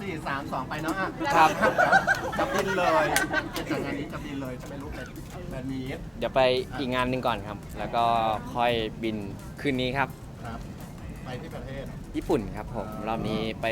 สี่สามสองไปเนาะอะครับ จะบินเลยจากงานนี้จะบินเลยจะไปรู้เป็นแบบนี้เดี๋ยวไปอีกงานหนึ่งก่อนครับ แล้วก็ค่อยบินคืนนี้ครับ ครับ ไปที่ประเทศ ญี่ปุ่นครับผมรอบนี้ไป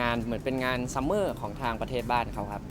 งานเหมือนเป็นงานซัมเมอร์ของทางประเทศบ้านเขาครับ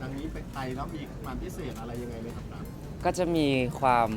ดังนี้ไปไทยแล้วมีความพิเศษอะไรยังไงไหมครับครับก็จะมีความ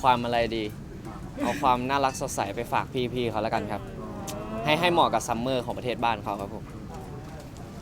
ความอะไรดี เอาความน่ารักสดใสไปฝากพี่ๆเขาแล้วกันครับ ให้ให้เหมาะกับซัมเมอร์ของประเทศบ้านเขาครับผม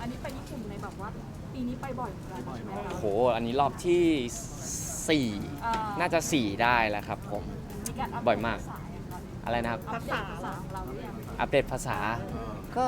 อันนี้ไปญี่ปุ่นในแบบว่าปีนี้ไปบ่อยเหมือนกันใช่ไหมคะโหอันนี้รอบที่4เอ่อน่าจะ 4 ได้แล้วครับผม มีการปเดตบ่อยมาก ภษงครับอะไรนะครับ อัปเดตภาษาของเราหรือยังอัปเดตภาษาเออก็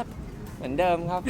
เหมือนเดิมครับ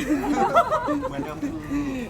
เหมือนเดิมคือ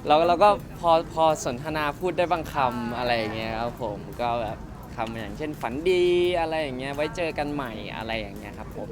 เราเราก็พอพอสนทนาพูดได้บางคำอะไรอย่างเงี้ยครับผมก็แบบคำอย่างเช่นฝันดีอะไรอย่างเงี้ยไว้เจอกันใหม่อะไรอย่างเงี้ยครับผม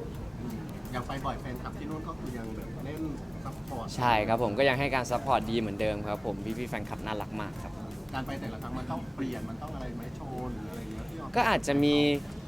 อืมอย่างไปบ่อยแฟนคลับที่นู่นก็คือยังแบบเล่นซัพพอร์ตใช่ครับผมก็ยังให้การซัพพอร์ตดีเหมือนเดิมครับผมพี่พี่ๆแฟนคลับน่ารักมากครับ การไปแต่ละครั้งมันต้องเปลี่ยนมันต้องอะไรไหมโชว์หรืออะไรอย่างเงี้ยที่ออกก็อาจจะมี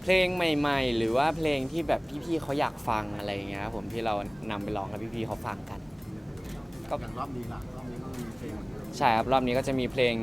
เพลงใหม่ๆ หรือว่าเพลงที่แบบพี่ๆเขาอยากฟังอะไรอย่างเงี้ยครับผมที่เรานำไปร้องให้พี่ๆเขาฟังกัน ก็ อย่างรอบนี้ล่ะรอบนี้ก็มีเพลงเหมือนเดิมใช่ครับรอบนี้ก็จะมีเพลง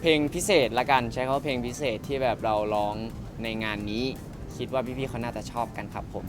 เพลงพิเศษละกันใช้คำว่าเพลงพิเศษที่แบบเราร้องในงานนี้ คิดว่าพี่ๆเขาน่าจะชอบกันครับผม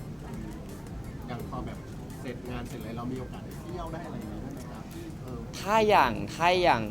ร็จงานเสร็จเลยเรามีโอกาสได้เที่ยวได้อะไรอย่างเงี้ยได้ไหมครับที่เออถ้าอย่างถ้าอย่าง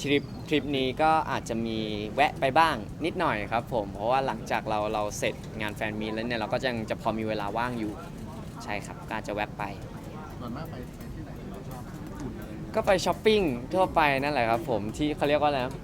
ทริปทริปนี้ก็อาจจะมีแวะไปบ้างนิดหน่อยครับผมเพราะว่าหลังจากเราเราเสร็จงานแฟนมีตแล้วเนี่ยเราก็ยังจะพอมีเวลาว่างอยู่ใช่ครับก็อาจจะแวะไป ส่วนมากไปไปที่ไหนเราชอบที่ญี่ปุ่นอะไรอย่างเงี้ยก็ไปช้อปปิ้งทั่วไปนั่นแหละครับผมที่เขาเรียกว่าอะไรนะ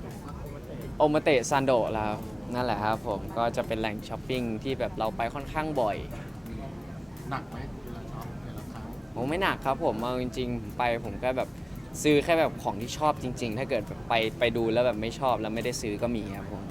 โอมาเตะซันโดะแล้วครับนั่นแหละครับผมก็จะเป็นแหล่งช้อปปิ้งที่แบบเราไปค่อนข้างบ่อย หนักไหม ผมไม่หนักครับผมเอาจริงๆไปผมก็แบบซื้อแค่แบบของที่ชอบจริง ๆ ถ้าเกิดแบบไปไปดูแล้วแบบไม่ชอบแล้วไม่ได้ซื้อก็มีครับผม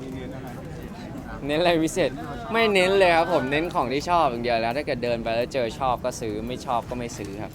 มีเรียนอะไรพิเศษไหมครับเน้นอะไรพิเศษไม่เน้นเลยครับผมเน้นของที่ชอบอย่างเดียวแล้วถ้าเกิดเดินไปแล้วเจอชอบก็ซื้อไม่ชอบก็ไม่ซื้อครับ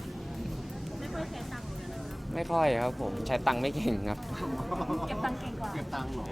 ไม่ค่อยใช้ตังค์เลยนะคะไม่ค่อยครับผมใช้ตังค์ไม่เก่งครับ เก็บตังค์เก่งกว่าเก็บตังค์เหรอ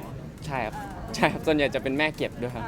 ใช่ครับใช่ครับส่วนใหญ่จะเป็นแม่เก็บด้วยครับ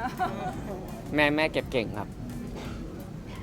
แม่แม่เก็บเก่งครับ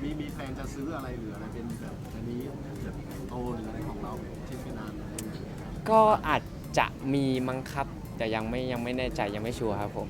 มีมีแพลนจะซื้ออะไรหรืออะไรเป็นแบบอันนี้แบบโตหรืออะไรของเราเป็นชิ้นเป็นอันอะไรอย่างเงี้ยก็อาจจะมีมั้งครับ แต่ยังไม่ยังไม่แน่ใจยังไม่ชัวร์ครับผม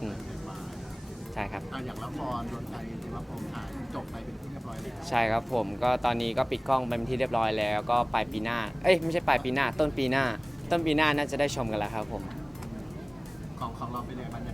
อืมใช่ครับ อะอย่างละครดวงใจจริงๆแล้วผมถ่ายจบไปเป็นที่เรียบร้อยแล้วใช่ครับผมก็ตอนนี้ก็ปิดกล้องไปเป็นที่เรียบร้อยแล้วก็ปลายปีหน้า เอ้ยไม่ใช่ปลายปีหน้า ต้นปีหน้า ต้นปีหน้าน่าจะได้ชมกันแล้วครับผม ของของเราเป็นยังไงบรรยากาศการถ่ายทำการร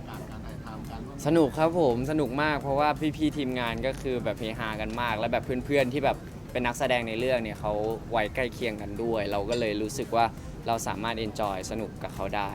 ่วม สนุกครับผมสนุกมากเพราะว่าพี่ๆทีมงานก็คือแบบเฮฮากันมาก แล้วแบบเพื่อนๆที่แบบเป็นนักแสดงในเรื่องเนี่ยเขาวัยใกล้เคียงกันด้วย เราก็เลยรู้สึกว่าเราสามารถเอนจอยสนุกกับเขาได้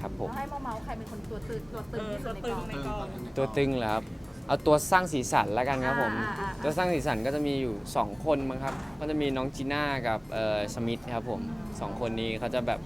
ครับผมแล้วให้มาเมาส์ใครเป็นคนตัวตึงตัวตึงที่สุดในกองตึงตอนนี้ตัวตึงเหรอครับ เอาตัวสร้างสีสันแล้วกันครับผม อ่าอ่าอ่า ตัวสร้างสีสันก็จะมีอยู่ 2 คนมั้งครับ ก็จะมีน้องจีน่ากับเอ่อสมิธครับผมสองคนนี้เขาจะแบบ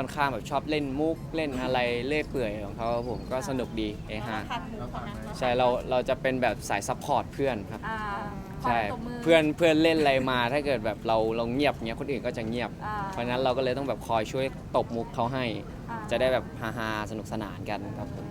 ค่อนข้างแบบชอบเล่นมุกเล่นอะไรเล่อยเปื่อยของเขาครับผมก็สนุกดีเอฮาทันมุกคนนั้นใช่เราเราจะเป็นแบบสายซัพพอร์ตเพื่อนครับอ่าใช่ตบมืเพื่อนเพื่อนเล่นอะไรมา ถ้าเกิดแบบเราเราเงียบเงี้ยคนอื่นก็จะเงียบ อ่าเพราะฉะนั้นเราก็เลยต้องแบบคอยช่วยตบมุกเขาให้ อ่าจะได้แบบฮาๆสนุกสนานกันครับผม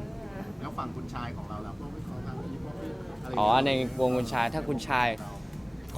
แล้วฝั่งคุณชายของเราแล้วพวกพี่ของทางพี่พวกพี่ะไรอ๋อในวงคุณชายถ้าคุณชาย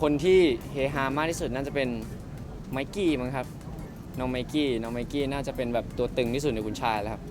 คนที่เฮฮามากที่สุดน่าจะเป็นไมกี้มั้งครับ น้องไมกี้น้องไมกี้น่าจะเป็นแบบตัวตึงที่สุดในคุณชายแล้วครับ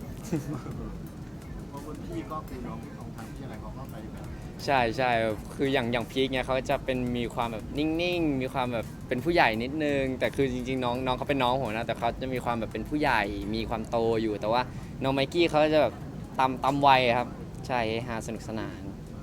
เพราะว่าพี่ก็คือน้องของทางที่อะไรเขาก็ไปแบบใช่ใช่คืออย่างอย่างพีคเนี่ยเขาจะเป็นมีความแบบนิ่งๆ มีความแบบเป็นผู้ใหญ่นิดนึง แต่คือจริงๆ น้องน้องเขาเป็นน้องผมนะแต่เขาจะมีความแบบเป็นผู้ใหญ่ มีความโตอยู่ แต่ว่าน้องไมกี้เขาจะแบบตามตามวัยครับ ใช่เฮฮาสนุกสนาน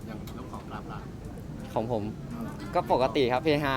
อย่างเรื่องของปราบปรามของผมก็ปกติครับเฮฮา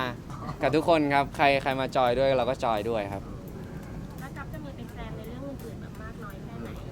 กับทุกคนครับใครใครมาจอยด้วยเราก็จอยด้วยครับ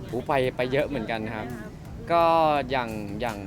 แค่ไหนอย่างเงี้ยอู้ไปไปเยอะเหมือนกันครับ ก็อย่างอย่าง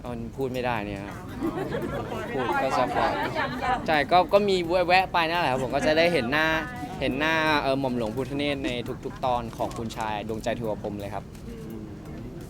เอาพูดไม่ได้เนี่ยครับพูดก็สปอยยังยังใช่ก็ก็มีแวะๆไปนั่นแหละครับผมก็จะได้เห็นหน้าเห็นหน้าเออหม่อมหลวงพุทธเนศในทุก ๆ ตอนของคุณชายดวงใจเทวพรหมเลยครับ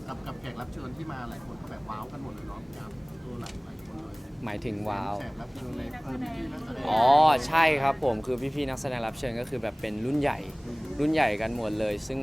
กับกับแขกรับเชิญที่มาหลายคนก็แบบว้าวกันหมดเลยเนาะครับตัวหลายหลายคนเลยหมายถึงว้าว แขกรับเชิญในเพิ่มที่นักแสดงอ๋อใช่ครับผมคือพี่ๆนักแสดงรับเชิญก็คือแบบเป็นรุ่นใหญ่ รุ่นใหญ่กันหมดเลย ซึ่ง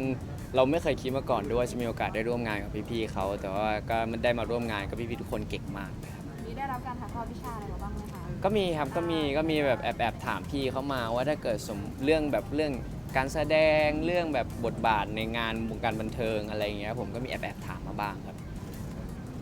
เราไม่เคยคิดมาก่อนด้วยจะมีโอกาสได้ร่วมงานกับพี่ๆเขาแต่ว่าก็ไม่ได้มาร่วมงานกับพี่ๆทุกคนเก่งมากเลยครับมีนี้ได้รับการถ่ายทอดวิชาอะไรมาบ้างไหมคะก็มีครับก็มีก็มีแบบแอบแอบถามพี่เขามาว่าถ้าเกิดสมเรื่องแบบเรื่องการแสดงเรื่องแบบบทบาทในงานวงการบันเทิงอะไรอย่างเงี้ยผมก็มีแอบแอบถามมาบ้างครับ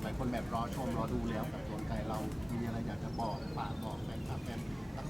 หลายคนแบบรอชมรอดูแล้วกับตัวไก่เรา มีอะไรอยากจะบอกฝากบอก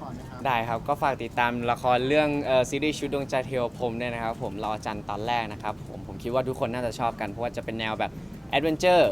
ครไหมครับได้ครับ ก็ฝากติดตามละครเรื่องเอ่อซีรีส์ชุดดวงใจเทวพรหมเนี่ยนะครับผมรอจันทร์ตอนแรกนะครับผมผมคิดว่าทุกคนน่าจะชอบกัน เพราะว่าจะเป็นแนวแบบแอดเวนเจอร์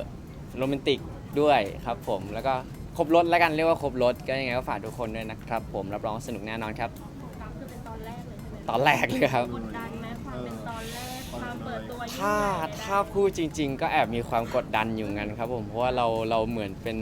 โรแมนติกด้วยครับผมแล้วก็ครบรถแล้วกันเรียกว่าครบรถก็ยังไงก็ฝากทุกคนด้วยนะครับผมรับรองว่าสนุกแน่นอนครับของกัฟคือเป็นตอนแรกเลยใช่ไหมตอนแรกเลยครับ กดดันไหมความเป็นตอนแรกความเปิดตัวยิ่งถ้าใหญ่เลยนะถ้าพูดจริง ๆ ก็แอบมีความกดดันอยู่งั้นครับผมเพราะว่าเราเราเหมือนเป็น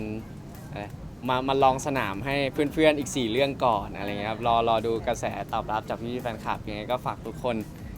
อะไร มามาลองสนามให้เพื่อนๆอีก 4 เรื่องก่อนอะไรเงี้ยครับรอรอดูกระแสตอบรับจากพี่ๆแฟนคลับยังไงก็ฝากทุกคน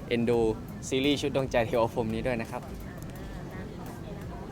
เอ็นดูซีรีส์ชุดดวงใจเทวพรหมนี้ด้วยนะครับ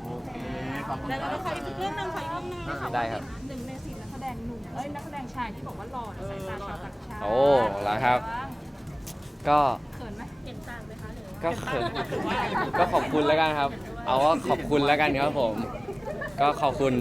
โอเค ขอบคุณแล้วครัเราบขออีกเรื่องหนึงขออีกเรื่องหนึงนะคะได้ครับ หนึ่งในสี่นักแสดงหนุ่มเอ้ยนักแสดงชายที่บอกว่าหล่อในสายตาชาวต่างชาติโอ้เหรอครับ ก็เขินไหมเห็นต่างไหมคะหรือว่าก็เขินก็ขอบคุณแล้วกันครับ เอาว่าขอบคุณแล้วกันครับผม ก็ขอบคุณ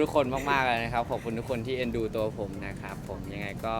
ทุกๆคนมากๆเลยนะครับ ขอบคุณทุกคนที่เอ็นดูตัวผมนะครับผมยังไงก็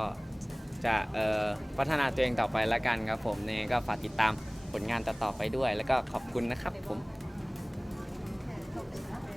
จะเอ่อพัฒนาตัวเองต่อไปละกันครับผมยังไงก็ฝากติดตามผลงานต่อๆไปด้วย แล้วก็ขอบคุณนะครับผม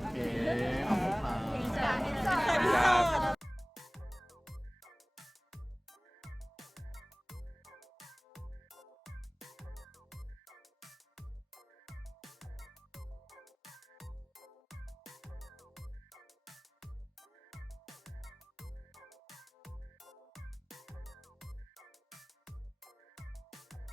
โอเค